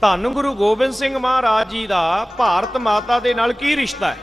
ਧੰਨ ਗੁਰੂ ਗੋਬਿੰਦ ਸਿੰਘ ਮਹਾਰਾਜ ਜੀ ਦਾ ਭਾਰਤ ਮਾਤਾ ਦੇ ਨਾਲ ਕੀ ਰਿਸ਼ਤਾ ਹੈ?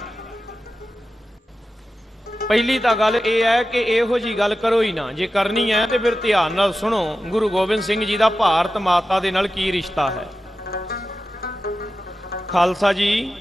ਪਹਿਲੀ ਤਾਂ ਗੱਲ ਇਹ ਹੈ ਕਿ ਇਹੋ ਜੀ ਗੱਲ ਕਰੋ ਹੀ ਨਾ। ਜੇ ਕਰਨੀ ਹੈ ਤੇ ਫਿਰ ਧਿਆਨ ਨਾਲ ਸੁਣੋ, ਗੁਰੂ ਗੋਬਿੰਦ ਸਿੰਘ ਜੀ ਦਾ ਭਾਰਤ ਮਾਤਾ ਦੇ ਨਾਲ ਕੀ ਰਿਸ਼ਤਾ ਹੈ? ਖਾਲਸਾ ਜੀ,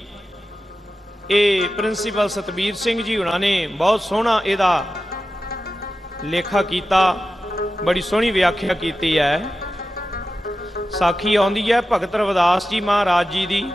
ਇਹ ਪ੍ਰਿੰਸੀਪਲ ਸਤਬੀਰ ਸਿੰਘ ਜੀ ਉਹਨਾਂ ਨੇ ਬਹੁਤ ਸੋਹਣਾ ਇਹਦਾ ਲੇਖਾ ਕੀਤਾ, ਬੜੀ ਸੋਹਣੀ ਵਿਆਖਿਆ ਕੀਤੀ ਹੈ। ਸਾਖੀ ਆਉਂਦੀ ਹੈ ਭਗਤ ਰਵਿਦਾਸ ਜੀ ਮਹਾਰਾਜ ਜੀ ਦੀ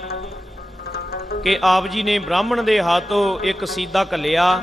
ਕਿ ਆਪ ਜੀ ਨੇ ਬ੍ਰਾਹਮਣ ਦੇ ਹੱਥੋਂ ਇੱਕ ਸੀਦਾ ਕੱਲਿਆ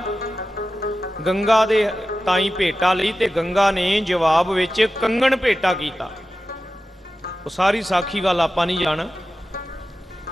ਗੰਗਾ ਦੇ ਤਾਈ ਭੇਟਾ ਲਈ ਤੇ ਗੰਗਾ ਨੇ ਜਵਾਬ ਵਿੱਚ ਕੰਗਣ ਭੇਟਾ ਕੀਤਾ। ਉਹ ਸਾਰੀ ਸਾਖੀ ਗੱਲ ਆਪਾਂ ਨਹੀਂ ਜਾਣ।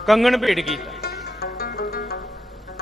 ਕੰਗਣ ਭੇਟ ਕੀਤਾ।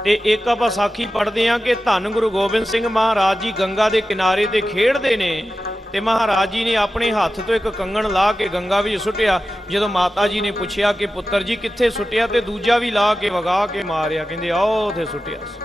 ਤੇ ਇੱਕ ਆਪਾਂ ਸਾਖੀ ਪੜ੍ਹਦੇ ਹਾਂ ਕਿ ਧੰਨ ਗੁਰੂ ਗੋਬਿੰਦ ਸਿੰਘ ਮਹਾਰਾਜ ਜੀ ਗੰਗਾ ਦੇ ਕਿਨਾਰੇ ਤੇ ਖੇਡਦੇ ਨੇ। ਤੇ ਮਹਾਰਾਜ ਜੀ ਨੇ ਆਪਣੇ ਹੱਥ ਤੋਂ ਇੱਕ ਕੰਗਣ ਲਾ ਕੇ ਗੰਗਾ ਵਿੱਚ ਸੁੱਟਿਆ। ਜਦੋਂ ਮਾਤਾ ਜੀ ਨੇ ਪੁੱਛਿਆ ਕਿ ਪੁੱਤਰ ਜੀ ਕਿੱਥੇ ਸੁੱਟਿਆ ਤੇ ਦੂਜਾ ਵੀ ਲਾ ਕੇ ਵਗਾ ਕੇ ਮਾਰਿਆ, ਕਹਿੰਦੇ ਆਓ ਉਥੇ ਸੁੱਟਿਆ ਸੀ।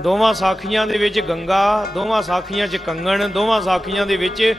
ਦੋਵਾਂ ਸਾਖੀਆਂ ਦੇ ਵਿੱਚ ਗੰਗਾ, ਦੋਵਾਂ ਸਾਖੀਆਂ 'ਚ ਕੰਗਣ, ਦੋਵਾਂ ਸਾਖੀਆਂ ਦੇ ਵਿੱਚ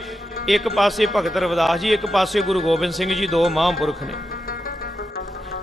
ਇੱਕ ਪਾਸੇ ਭਗਤ ਰਵਿਦਾਸ ਜੀ, ਇੱਕ ਪਾਸੇ ਗੁਰੂ ਗੋਬਿੰਦ ਸਿੰਘ ਜੀ, ਦੋ ਮਹਾਂਪੁਰਖ ਨੇ।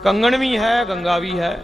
ਕੰਗਣ ਵੀ ਹੈ, ਗੰਗਾ ਵੀ ਹੈ।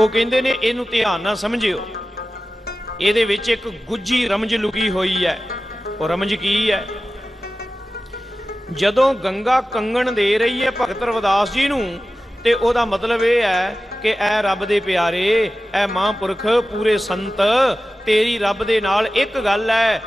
ਉਹ ਕਹਿੰਦੇ ਨੇ, ਇਹਨੂੰ ਧਿਆਨ ਨਾਲ ਸਮਝਿਓ। ਇਹਦੇ ਵਿੱਚ ਇੱਕ ਗੁੱਜੀ ਰਮਜ ਲੁਕੀ ਹੋਈ ਹੈ। ਉਹ ਰਮਜ ਕੀ ਹੈ? ਜਦੋਂ ਗੰਗਾ ਕੰਗਣ ਦੇ ਰਹੀ ਹੈ ਭਗਤ ਰਵਦਾਸ ਜੀ ਨੂੰ, ਤੇ ਉਹਦਾ ਮਤਲਬ ਇਹ ਹੈ ਕਿ ਐ ਰੱਬ ਦੇ ਪਿਆਰੇ ਐ ਮਹਾਂਪੁਰਖ, ਪੂਰੇ ਸੰਤ, ਤੇਰੀ ਰੱਬ ਦੇ ਨਾਲ ਇੱਕ ਗੱਲ ਹੈ।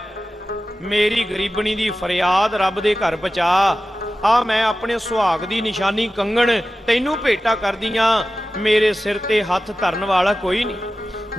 ਮੇਰੀ ਗਰੀਬਣੀ ਦੀ ਫਰਿਆਦ ਰੱਬ ਦੇ ਘਰ ਪਹੁੰਚਾ। ਆ ਮੈਂ ਆਪਣੇ ਸੁਹਾਗ ਦੀ ਨਿਸ਼ਾਨੀ ਕੰਗਣ ਤੈਨੂੰ ਭੇਟਾ ਕਰਦੀਆਂ ਮੇਰੇ ਸਿਰ ਤੇ ਹੱਥ ਧਰਨ ਵਾਲਾ ਕੋਈ ਨਹੀਂ।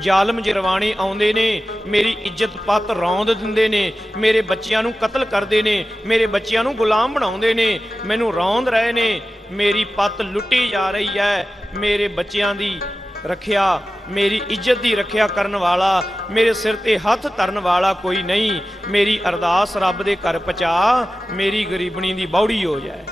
ਜ਼ਾਲਮ ਜਰਵਾਣੇ ਆਉਂਦੇ ਨੇ, ਮੇਰੀ ਇੱਜ਼ਤ ਪੱਤ ਰੌਂਦ ਦਿੰਦੇ ਨੇ, ਮੇਰੇ ਬੱਚਿਆਂ ਨੂੰ ਕਤਲ ਕਰਦੇ ਨੇ, ਮੇਰੇ ਬੱਚਿਆਂ ਨੂੰ ਗੁਲਾਮ ਬਣਾਉਂਦੇ ਨੇ, ਮੈਨੂੰ ਰੌਂਦ ਰਹੇ ਨੇ, ਮੇਰੀ ਪੱਤ ਲੁੱਟੀ ਜਾ ਰਹੀ ਹੈ, ਮੇਰੇ ਬੱਚਿਆਂ ਦੀ ਰੱਖਿਆ, ਮੇਰੀ ਇੱਜ਼ਤ ਦੀ ਰੱਖਿਆ ਕਰਨ ਵਾਲਾ, ਮੇਰੇ ਸਿਰ ਤੇ ਹੱਥ ਧਰਨ ਵਾਲਾ ਕੋਈ ਨਹੀਂ, ਮੇਰੀ ਅਰਦਾਸ ਰੱਬ ਦੇ ਘਰ ਪਹੁੰਚਾ, ਮੇਰੀ ਗਰੀਬਣੀ ਦੀ ਬੌੜੀ ਹੋ ਜਾਏ।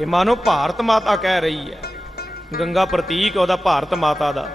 ਇਹ ਮਾਨੋ ਭਾਰਤ ਮਾਤਾ ਕਹਿ ਰਹੀ ਹੈ, ਗੰਗਾ ਪ੍ਰਤੀਕ ਉਹਦਾ ਭਾਰਤ ਮਾਤਾ ਦਾ।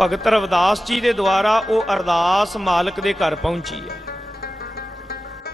ਭਗਤ ਰਵਿਦਾਸ ਜੀ ਦੇ ਦੁਆਰਾ ਉਹ ਅਰਦਾਸ ਮਾਲਕ ਦੇ ਘਰ ਪਹੁੰਚੀ ਹੈ।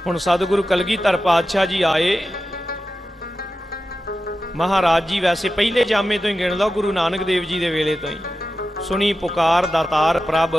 ਹੁਣ ਸਤਿਗੁਰੂ ਕਲਗੀਧਰ ਪਾਤਸ਼ਾਹ ਜੀ ਆਏ। ਮਹਾਰਾਜ ਜੀ ਵੈਸੇ ਪਹਿਲੇ ਜਾਮੇ ਤੋਂ ਹੀ ਗਿਣ ਲਓ, ਗੁਰੂ ਨਾਨਕ ਦੇਵ ਜੀ ਦੇ ਵੇਲੇ ਤੋਂ ਹੀ। ਸੁਣੀ ਪੁਕਾਰ ਦਾਤਾਰ ਪ੍ਰਭ,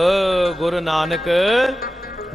ਗੁਰੂ ਨਾਨਕ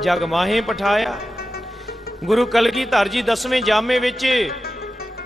ਜਗ ਮਾਹੇ ਪਠਾਇਆ। ਗੁਰੂ ਕਲਗੀਧਰ ਜੀ ਦਸਵੇਂ ਜਾਮੇ ਵਿੱਚ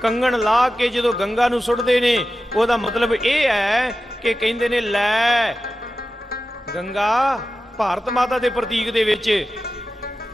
ਕੰਗਣ ਲਾ ਕੇ ਜਦੋਂ ਗੰਗਾ ਨੂੰ ਸੁੱਟਦੇ ਨੇ, ਉਹਦਾ ਮਤਲਬ ਇਹ ਹੈ ਕਿ ਕਹਿੰਦੇ ਨੇ, ਲੈ ਗੰਗਾ ਭਾਰਤ ਮਾਤਾ ਦੇ ਪ੍ਰਤੀਕ ਦੇ ਵਿੱਚ।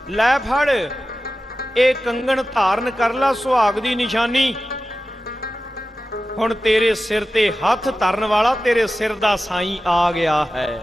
ਲੈ ਫੜ, ਇਹ ਕੰਗਣ ਧਾਰਨ ਕਰ ਲਾ ਸੁਹਾਗ ਦੀ ਨਿਸ਼ਾਨੀ। ਹੁਣ ਤੇਰੇ ਸਿਰ ਤੇ ਹੱਥ ਧਰਨ ਵਾਲਾ ਤੇਰੇ ਸਿਰ ਦਾ ਸਾਈਂ ਆ ਗਿਆ ਹੈ।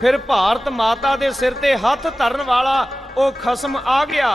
ਫਿਰ ਭਾਰਤ ਮਾਤਾ ਦੇ ਸਿਰ ਤੇ ਹੱਥ ਧਰਨ ਵਾਲਾ ਉਹ ਖਸਮ ਆ ਗਿਆ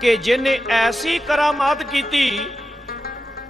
ਕਿ ਜਿਨੇ ਐਸੀ ਕਰਾਮਾਤ ਕੀਤੀ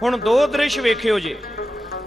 ਹੁਣ ਦੋ ਦ੍ਰਿਸ਼ ਵੇਖਿਓ ਜੇ।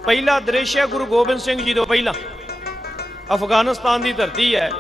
ਪਹਿਲਾ ਦ੍ਰਿਸ਼ ਹੈ ਗੁਰੂ ਗੋਬਿੰਦ ਸਿੰਘ ਜੀ ਤੋਂ ਪਹਿਲਾਂ। ਅਫਗਾਨਿਸਤਾਨ ਦੀ ਧਰਤੀ ਹੈ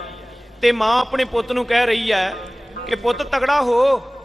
ਤੇ ਮਾਂ ਆਪਣੇ ਪੁੱਤ ਨੂੰ ਕਹਿ ਰਹੀ ਹੈ ਕਿ, ਪੁੱਤ ਤਗੜਾ ਹੋ,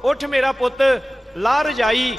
ਉੱਠ ਮੇਰਾ ਪੁੱਤ ਲਾ ਰਜਾਈ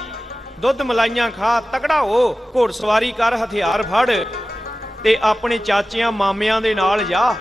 ਦੁੱਧ ਮਲਾਈਆਂ ਖਾ ਤਗੜਾ ਹੋ ਘੋੜਸਵਾਰੀ ਕਰ, ਹਥਿਆਰ ਫੜ ਤੇ ਆਪਣੇ ਚਾਚਿਆਂ ਮਾਮਿਆਂ ਦੇ ਨਾਲ ਜਾ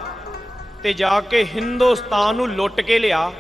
ਤੇ ਜਾ ਕੇ ਹਿੰਦੁਸਤਾਨ ਨੂੰ ਲੁੱਟ ਕੇ ਲਿਆ।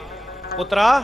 ਪੁੱਤਰਾ,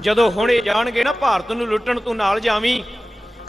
ਜਦੋਂ ਹੁਣੇ ਜਾਣਗੇ ਨਾ, ਭਾਰਤ ਨੂੰ ਲੁੱਟਣ ਤੂੰ ਨਾਲ ਜਾਵੀਂ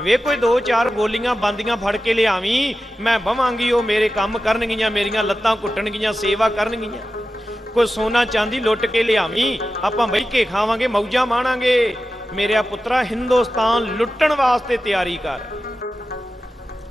ਵੇ ਕੋਈ ਦੋ ਚਾਰ ਗੋਲੀਆਂ ਬੰਦੀਆਂ ਫੜ ਕੇ ਲਿਆਵੀਂ, ਮੈਂ ਬਵਾਂਗੀ, ਉਹ ਮੇਰੇ ਕੰਮ ਕਰਨਗੀਆਂ, ਮੇਰੀਆਂ ਲੱਤਾਂ ਘੁੱਟਣਗੀਆਂ ਸੇਵਾ ਕਰਨਗੀਆਂ। ਕੋਈ ਸੋਨਾ ਚਾਂਦੀ ਲੁੱਟ ਕੇ ਲਿਆਵੀਂ, ਆਪਾਂ ਬਹਿ ਕੇ ਖਾਵਾਂਗੇ, ਮੌਜਾਂ ਮਾਣਾਂਗੇ। ਮੇਰਿਆ ਪੁੱਤਰਾ ਹਿੰਦੁਸਤਾਨ ਲੁੱਟਣ ਵਾਸਤੇ ਤਿਆਰੀ ਕਰ।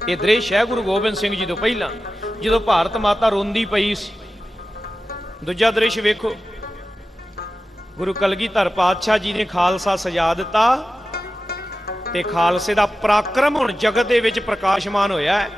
ਇਹ ਦ੍ਰਿਸ਼ ਹੈ ਗੁਰੂ ਗੋਬਿੰਦ ਸਿੰਘ ਜੀ ਤੋਂ ਪਹਿਲਾਂ, ਜਦੋਂ ਭਾਰਤ ਮਾਤਾ ਰੋਂਦੀ ਪਈ ਸੀ। ਦੂਜਾ ਦ੍ਰਿਸ਼ ਵੇਖੋ। ਗੁਰੂ ਕਲਗੀਧਰ ਪਾਤਸ਼ਾਹ ਜੀ ਨੇ ਖਾਲਸਾ ਸਜਾ ਦਿੱਤਾ। ਤੇ ਖਾਲਸੇ ਦਾ ਪਰਾਕਰਮ ਹੁਣ ਜਗਤ ਦੇ ਵਿੱਚ ਪ੍ਰਕਾਸ਼ਮਾਨ ਹੋਇਆ ਹੈ।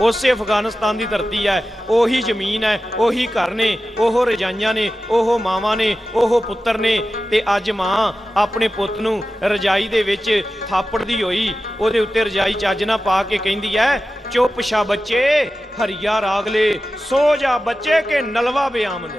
ਉਸੇ ਅਫਗਾਨਿਸਤਾਨ ਦੀ ਧਰਤੀ ਹੈ, ਉਹੀ ਜ਼ਮੀਨ ਹੈ, ਉਹੀ ਘਰ ਨੇ, ਉਹ ਰਜਾਈਆਂ ਨੇ, ਉਹ ਮਾਵਾਂ ਨੇ, ਉਹ ਪੁੱਤਰ ਨੇ ਤੇ ਅੱਜ ਮਾਂ ਆਪਣੇ ਪੁੱਤ ਨੂੰ ਰਜਾਈ ਦੇ ਵਿੱਚ ਥਾਪੜਦੀ ਹੋਈ ਉਹਦੇ ਉੱਤੇ ਰਜਾਈ ਚੱਜ ਨਾ ਪਾ ਕੇ ਕਹਿੰਦੀ ਹੈ, ਚੁੱਪ ਛਾ ਬੱਚੇ, ਹਰੀਆ ਰਾਗਲੇ ਸੋ ਜਾ ਬੱਚੇ ਕੇ ਨਲਵਾ ਬਿਆਮਦ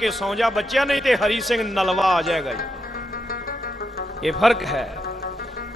ਕਿ ਸੌ ਜਾ ਬੱਚਿਆ ਨਹੀਂ ਤੇ ਹਰੀ ਸਿੰਘ ਨਲਵਾ ਆ ਜਾਏਗਾ ਜੀ। ਇਹ ਫ਼ਰਕ ਹੈ।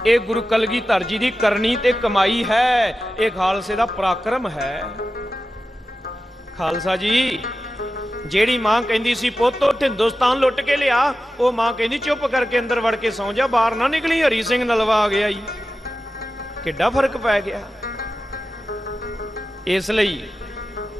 ਇਹ ਗੁਰੂ ਕਲਗੀਧਰ ਜੀ ਦੀ ਕਰਨੀ ਤੇ ਕਮਾਈ ਹੈ। ਇਹ ਖਾਲਸੇ ਦਾ ਪਰਾਕਰਮ ਹੈ। ਖਾਲਸਾ ਜੀ, ਜਿਹੜੀ ਮਾਂ ਕਹਿੰਦੀ ਸੀ, ਪੁੱਤ, ਉੱਠ, ਹਿੰਦੁਸਤਾਨ ਲੁੱਟ ਕੇ ਲਿਆ। ਉਹ ਮਾਂ ਕਹਿੰਦੀ, ਚੁੱਪ ਕਰਕੇ ਅੰਦਰ ਵੜ ਕੇ ਸੌਂ ਜਾ, ਬਾਹਰ ਨਾ ਨਿਕਲੀ, ਹਰੀ ਸਿੰਘ ਨਲਵਾ ਆ ਗਿਆ ਜੀ ਕਿੱਡਾ ਫ਼ਰਕ ਪੈ ਗਿਆ। ਇਸ ਲਈ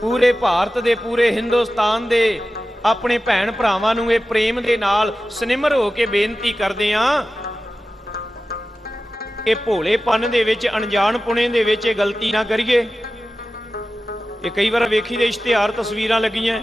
ਪੂਰੇ ਭਾਰਤ ਦੇ, ਪੂਰੇ ਹਿੰਦੁਸਤਾਨ ਦੇ ਆਪਣੇ ਭੈਣ ਭਰਾਵਾਂ ਨੂੰ ਇਹ ਪ੍ਰੇਮ ਦੇ ਨਾਲ ਸਨਿਮਰ ਹੋ ਕੇ ਬੇਨਤੀ ਕਰਦੇ ਆਂ ਇਹ ਭੋਲੇਪਨ ਦੇ ਵਿੱਚ, ਅਣਜਾਣ ਪੁਣੇ ਦੇ ਵਿੱਚ ਇਹ ਗਲਤੀ ਨਾ ਕਰੀਏ। ਇਹ ਕਈ ਵਾਰ ਵੇਖੀ ਦੇ ਇਸ਼ਤਿਹਾਰ ਤਸਵੀਰਾਂ ਲੱਗੀਆਂ।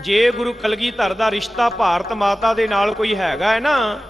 ਜੇ ਗੁਰੂ ਕਲਗੀਧਰ ਦਾ ਰਿਸ਼ਤਾ ਭਾਰਤ ਮਾਤਾ ਦੇ ਨਾਲ ਕੋਈ ਹੈਗਾ ਹੈ ਨਾ,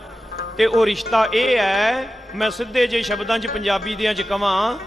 ਤੇ ਉਹ ਰਿਸ਼ਤਾ ਇਹ ਹੈ, ਮੈਂ ਸਿੱਧੇ ਜੇ ਸ਼ਬਦਾਂ 'ਚ ਪੰਜਾਬੀ ਦੀਆਂ 'ਚ ਕਵਾਂ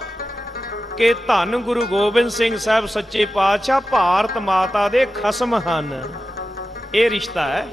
ਕਿ ਧੰਨ ਗੁਰੂ ਗੋਬਿੰਦ ਸਿੰਘ ਸਾਹਿਬ ਸੱਚੇ ਪਾਤਸ਼ਾਹ ਭਾਰਤ ਮਾਤਾ ਦੇ ਖਸਮ ਹਨ। ਇਹ ਰਿਸ਼ਤਾ ਹੈ।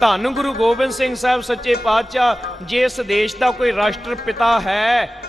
ਧੰਨ ਗੁਰੂ ਗੋਬਿੰਦ ਸਿੰਘ ਸਾਹਿਬ ਸੱਚੇ ਪਾਤਸ਼ਾਹ, ਜੇ ਇਸ ਦੇਸ਼ ਦਾ ਕੋਈ ਰਾਸ਼ਟਰ ਪਿਤਾ ਹੈ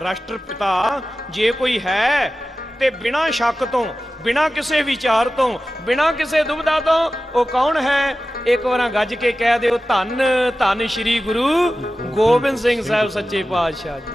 ਰਾਸ਼ਟਰ ਪਿਤਾ ਜੇ ਕੋਈ ਹੈ, ਤੇ ਬਿਨਾਂ ਸ਼ੱਕ ਤੋਂ, ਬਿਨਾਂ ਕਿਸੇ ਵਿਚਾਰ ਤੋਂ, ਬਿਨਾਂ ਕਿਸੇ ਦੁਬਿਧਾ ਤੋਂ, ਉਹ ਕੌਣ ਹੈ? ਇੱਕ ਵਾਰਾਂ ਗੱਜ ਕੇ ਕਹਿ ਦਿਓ, ਧੰਨ ਧੰਨ ਸ੍ਰੀ ਗੁਰੂ ਗੋਬਿੰਦ ਸਿੰਘ ਸਾਹਿਬ ਸੱਚੇ ਪਾਤਸ਼ਾਹ ਜੀ।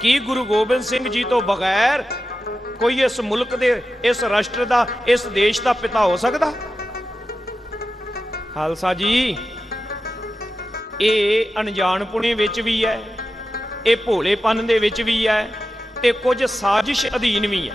ਕੀ ਗੁਰੂ ਗੋਬਿੰਦ ਸਿੰਘ ਜੀ ਤੋਂ ਬਗੈਰ ਕੋਈ ਇਸ ਮੁਲਕ ਦੇ, ਇਸ ਰਾਸ਼ਟਰ ਦਾ, ਇਸ ਦੇਸ਼ ਦਾ ਪਿਤਾ ਹੋ ਸਕਦਾ? ਖਾਲਸਾ ਜੀ, ਇਹ ਅਣਜਾਣਪੁਣੇ ਵਿੱਚ ਵੀ ਹੈ, ਇਹ ਭੋਲੇਪਨ ਦੇ ਵਿੱਚ ਵੀ ਹੈ ਤੇ ਕੁਝ ਸਾਜ਼ਿਸ਼ ਅਧੀਨ ਵੀ ਹੈ।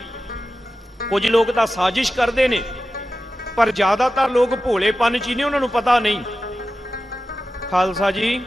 ਕੁਝ ਲੋਕ ਤਾਂ ਸਾਜ਼ਿਸ਼ ਕਰਦੇ ਨੇ, ਪਰ ਜ਼ਿਆਦਾਤਰ ਲੋਕ ਭੋਲੇਪਨ ਚ ਹੀ ਨੇ, ਉਹਨਾਂ ਨੂੰ ਪਤਾ ਨਹੀਂ। ਖਾਲਸਾ ਜੀ,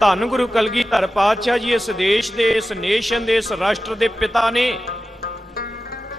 ਧੰਨ ਗੁਰੂ ਕਲਗੀਧਰ ਪਾਤਸ਼ਾਹ ਜੀ, ਇਸ ਦੇਸ਼ ਦੇ, ਇਸ ਨੇਸ਼ਨ ਦੇ, ਇਸ ਰਾਸ਼ਟਰ ਦੇ ਪਿਤਾ ਨੇ।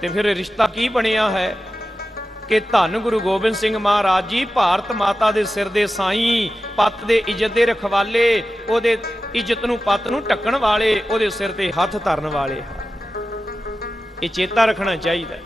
ਤੇ ਫਿਰ ਰਿਸ਼ਤਾ ਕੀ ਬਣਿਆ ਹੈ? ਕਿ ਧੰਨ ਗੁਰੂ ਗੋਬਿੰਦ ਸਿੰਘ ਮਹਾਰਾਜ ਜੀ, ਭਾਰਤ ਮਾਤਾ ਦੇ ਸਿਰ ਦੇ ਸਾਈਂ, ਪੱਤ ਦੇ ਇੱਜ਼ਤ ਦੇ ਰਖਵਾਲੇ, ਉਹਦੇ ਇੱਜ਼ਤ ਨੂੰ ਪੱਤ ਨੂੰ ਟੱਕਣ ਵਾਲੇ, ਉਹਦੇ ਸਿਰ ਤੇ ਹੱਥ ਧਰਨ ਵਾਲੇ ਇਹ ਚੇਤਾ ਰੱਖਣਾ ਚਾਹੀਦਾ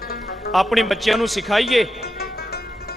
ਆਪਣੇ ਬੱਚਿਆਂ ਨੂੰ ਸਿਖਾਈਏ,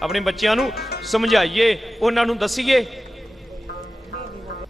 ਆਪਣੇ ਬੱਚਿਆਂ ਨੂੰ ਸਮਝਾਈਏ, ਉਹਨਾਂ ਨੂੰ ਦਸੀਏ।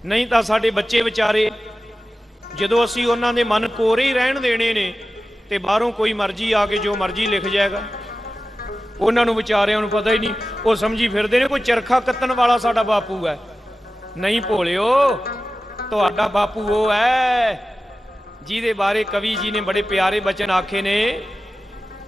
ਨਹੀਂ ਤਾਂ ਸਾਡੇ ਬੱਚੇ ਵਿਚਾਰੇ, ਜਦੋਂ ਅਸੀਂ ਉਹਨਾਂ ਦੇ ਮਨ ਕੋਰੇ ਹੀ ਰਹਿਣ ਦੇਣੇ ਨੇ, ਤੇ ਬਾਹਰੋਂ ਕੋਈ ਮਰਜ਼ੀ ਆ ਕੇ ਜੋ ਮਰਜ਼ੀ ਲਿਖ ਜਾਏਗਾ। ਉਹਨਾਂ ਨੂੰ ਵਿਚਾਰਿਆਂ ਨੂੰ ਪਤਾ ਹੀ ਨਹੀਂ। ਉਹ ਸਮਝੀ ਫਿਰਦੇ ਨੇ, ਕੋਈ ਚਰਖਾ ਕੱਤਣ ਵਾਲਾ ਸਾਡਾ ਬਾਪੂ ਹੈ। ਨਹੀਂ ਭੋਲਿਓ, ਤੁਹਾਡਾ ਬਾਪੂ ਉਹ ਹੈ, ਜਿਹਦੇ ਬਾਰੇ ਕਵੀ ਜੀ ਨੇ ਬੜੇ ਪਿਆਰੇ ਬਚਨ ਆਖੇ ਨੇ।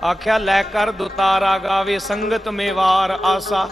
ਆਖਿਆ, ਲੈ ਕਰ ਦੁਤਾਰਾ ਗਾਵੇ ਸੰਗਤ ਮੇ ਵਾਰ ਆਸਾ।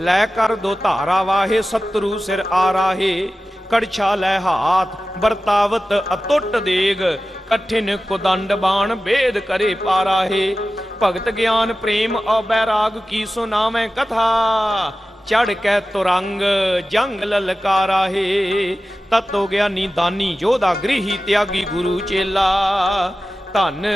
ਲੈ ਕਰ ਦੋ ਧਾਰਾ ਵਾਹੇ ਸਤਰੂ ਸਿਰ ਆ ਰਾਹੇ ਕੜਛਾ ਲੈ ਹਾਥ ਵਰਤਾਵਤ ਅਤੁੱਟ ਦੇਗ। ਕਠਿਨ ਕੁਦੰਡ ਬਾਣ ਭੇਦ ਕਰੇ ਪਾਰਾਹੇ। ਭਗਤ ਗਿਆਨ ਪ੍ਰੇਮ ਔ ਬੈਰਾਗ ਕੀ ਸੁਨਾਵੇਂ ਕਥਾ? ਚੜ ਕੇ ਤੁਰੰਗ ਜੰਗ ਲਲਕਾਰਾ ਹੈ। ਤਤੋ ਗਿਆਨੀ ਦਾਨੀ ਜੋਧਾ ਗ੍ਰਹੀ ਤਿਆਗੀ ਗੁਰੂ ਚੇਲਾ। ਧੰਨ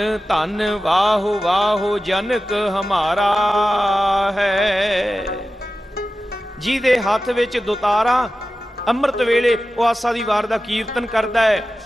ਧੰਨ, ਵਾਹੋ ਵਾਹੋ ਜਨਕ ਹਮਾਰਾ ਹੈ। ਜਿਹਦੇ ਹੱਥ ਵਿੱਚ ਦੁਤਾਰਾ, ਅੰਮ੍ਰਿਤ ਵੇਲੇ ਉਹ ਆਸਾ ਦੀ ਵਾਰ ਦਾ ਕੀਰਤਨ ਕਰਦਾ ਹੈ,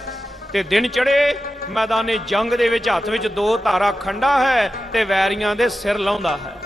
ਤੇ ਦਿਨ ਚੜੇ ਮੈਦਾਨੇ ਜੰਗ ਦੇ ਵਿੱਚ ਹੱਥ ਵਿੱਚ ਦੋ ਧਾਰਾ ਖੰਡਾ ਹੈ ਤੇ ਵੈਰੀਆਂ ਦੇ ਸਿਰ ਲਾਉਂਦਾ ਹੈ।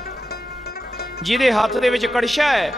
ਜਿਹਦੇ ਹੱਥ ਦੇ ਵਿੱਚ ਕੜਛਾ ਹੈ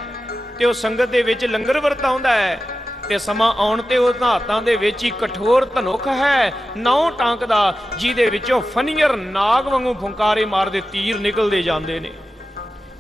ਤੇ ਉਹ ਸੰਗਤ ਦੇ ਵਿੱਚ ਲੰਗਰ ਵਰਤਾਉਂਦਾ ਹੈ ਤੇ ਸਮਾਂ ਆਉਣ ਤੇ ਉਹ ਹੱਥਾਂ ਦੇ ਵਿੱਚ ਹੀ ਕਠੋਰ ਧਨੁਖ ਹੈ ਨੌ ਟਾਂਕ ਦਾ ਜਿਹਦੇ ਵਿੱਚੋਂ ਫਨੀਅਰ ਨਾਗ ਵਾਂਗੂ ਫੁੰਕਾਰੇ ਮਾਰਦੇ ਤੀਰ ਨਿਕਲਦੇ ਜਾਂਦੇ ਨੇ।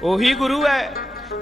ਉਹੀ ਗੁਰੂ ਹੈ,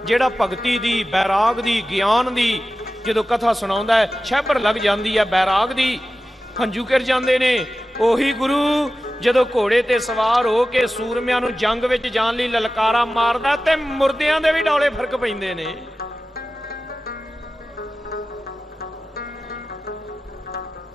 ਜਿਹੜਾ ਭਗਤੀ ਦੀ, ਬੈਰਾਗ ਦੀ, ਗਿਆਨ ਦੀ, ਜਦੋਂ ਕਥਾ ਸੁਣਾਉਂਦਾ ਹੈ ਛੈਬਰ ਲੱਗ ਜਾਂਦੀ ਹੈ ਬੈਰਾਗ ਦੀ ਹੰਝੂ ਕਰ ਜਾਂਦੇ ਨੇ। ਉਹੀ ਗੁਰੂ ਜਦੋਂ ਘੋੜੇ ਤੇ ਸਵਾਰ ਹੋ ਕੇ ਸੂਰਮਿਆਂ ਨੂੰ ਜੰਗ ਵਿੱਚ ਜਾਣ ਲਈ ਲਲਕਾਰਾ ਮਾਰਦਾ ਤੇ ਮੁਰਦਿਆਂ ਦੇ ਵੀ ਡੌਲੇ ਫ਼ਰਕ ਪੈਂਦੇ ਨੇ।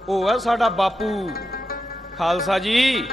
ਉਹ ਹੈ ਸਾਡਾ ਬਾਪੂ। ਖਾਲਸਾ ਜੀ,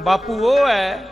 ਬਾਪੂ ਉਹ ਹੈ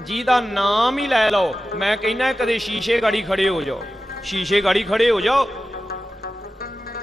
ਜਿਹਦਾ ਨਾਮ ਹੀ ਲੈ ਲਓ। ਮੈਂ ਕਹਿੰਦਾ ਕਦੇ ਸ਼ੀਸ਼ੇ ਗਾੜੀ ਖੜੇ ਹੋ ਜਾਓ। ਸ਼ੀਸ਼ੇ ਗਾੜੀ ਖੜੇ ਹੋ ਜਾਓ।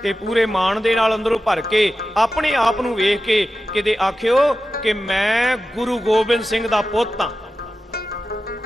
ਤੇ ਪੂਰੇ ਮਾਣ ਦੇ ਨਾਲ ਅੰਦਰੋਂ ਭਰ ਕੇ ਆਪਣੇ ਆਪ ਨੂੰ ਵੇਖ ਕੇ ਕਿਤੇ ਆਖਿਓ ਕਿ ਮੈਂ ਗੁਰੂ ਗੋਬਿੰਦ ਸਿੰਘ ਦਾ ਪੁੱਤ ਹਾਂ।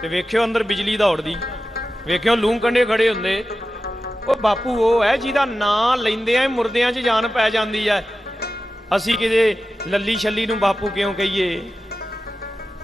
ਤੇ ਵੇਖਿਓ ਅੰਦਰ ਬਿਜਲੀ ਦੌੜਦੀ, ਵੇਖਿਓ ਲੂੰ ਕੰਡੇ ਖੜੇ ਹੁੰਦੇ। ਉਹ ਬਾਪੂ, ਉਹ ਹੈ ਜਿਹਦਾ ਨਾਂ ਲੈਂਦੇ ਆ ਮੁਰਦਿਆਂ 'ਚ ਜਾਨ ਪੈ ਜਾਂਦੀ ਹੈ। ਅਸੀਂ ਕਿਤੇ ਲੱਲੀ ਛੱਲੀ ਨੂੰ ਬਾਪੂ ਕਿਉਂ ਕਹੀਏ?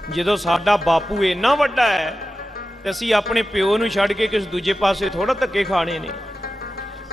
ਜਦੋਂ ਸਾਡਾ ਬਾਪੂ ਇੰਨਾ ਵੱਡਾ ਹੈ, ਤੇ ਅਸੀਂ ਆਪਣੇ ਪਿਓ ਨੂੰ ਛੱਡ ਕੇ ਕਿਸ ਦੂਜੇ ਪਾਸੇ ਥੋੜਾ ਧੱਕੇ ਖਾਣੇ ਨੇ।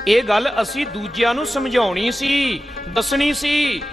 ਇਹ ਗੱਲ ਅਸੀਂ ਦੂਜਿਆਂ ਨੂੰ ਸਮਝਾਉਣੀ ਸੀ, ਦੱਸਣੀ ਸੀ।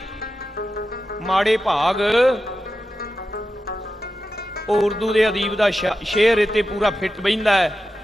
ਮਾੜੇ ਭਾਗ। ਉਹ ਉਰਦੂ ਦੇ ਅਦੀਬ ਦਾ ਸ਼ੇਰ ਇਤੇ ਪੂਰਾ ਫਿੱਟ ਬੈਂਦਾ ਹੈ।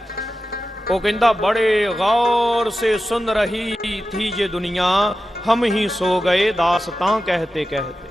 ਉਹ ਕਹਿੰਦਾ, ਬੜੇ ਗੌਰ ਸੇ ਸੁਨ ਰਹੀ ਥੀ ਜੇ ਦੁਨੀਆ, ਹਮ ਹੀ ਸੋ ਗਏ ਦਾਸਤਾਂ ਕਹਤੇ ਕਹਤੇ।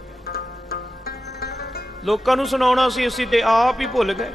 ਲੋਕਾਂ ਨੂੰ ਸੁਣਾਉਣਾ ਸੀ, ਅਸੀਂ ਤੇ ਆਪ ਹੀ ਭੁੱਲ ਗਏ।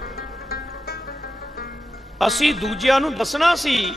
ਅਸੀਂ ਦੂਜਿਆਂ ਨੂੰ ਦੱਸਣਾ ਸੀ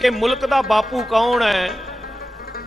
ਕਿ ਮੁਲਕ ਦਾ ਬਾਪੂ ਕੌਣ ਹੈ?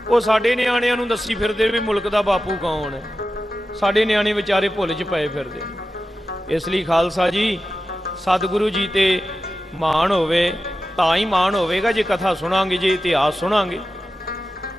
ਉਹ ਸਾਡੇ ਨਿਆਣਿਆਂ ਨੂੰ ਦੱਸੀ ਫਿਰਦੇ ਵੀ ਮੁਲਕ ਦਾ ਬਾਪੂ ਕੌਣ ਹੈ? ਸਾਡੇ ਨਿਆਣੇ ਵਿਚਾਰੇ ਭੁੱਲ 'ਚ ਪਏ ਫਿਰਦੇ ਨੇ। ਇਸ ਲਈ ਖਾਲਸਾ ਜੀ, ਸਤਿਗੁਰੂ ਜੀ ਤੇ ਮਾਣ ਹੋਵੇ, ਤਾਂ ਹੀ ਮਾਣ ਹੋਵੇਗਾ, ਜੇ ਕਥਾ ਸੁਣਾਂਗੇ, ਜੇ ਇਤਿਹਾਸ ਸੁਣਾਂਗੇ।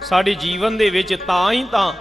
ਸਾਡੇ ਜੀਵਨ ਦੇ ਵਿੱਚ ਤਾਂ ਹੀ ਤਾਂ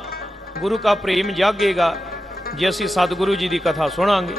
ਗੁਰੂ ਕਾ ਪ੍ਰੇਮ ਜਾਗੇਗਾ, ਜੇ ਅਸੀਂ ਸਤਿਗੁਰੂ ਜੀ ਦੀ ਕਥਾ ਸੁਣਾਂਗੇ।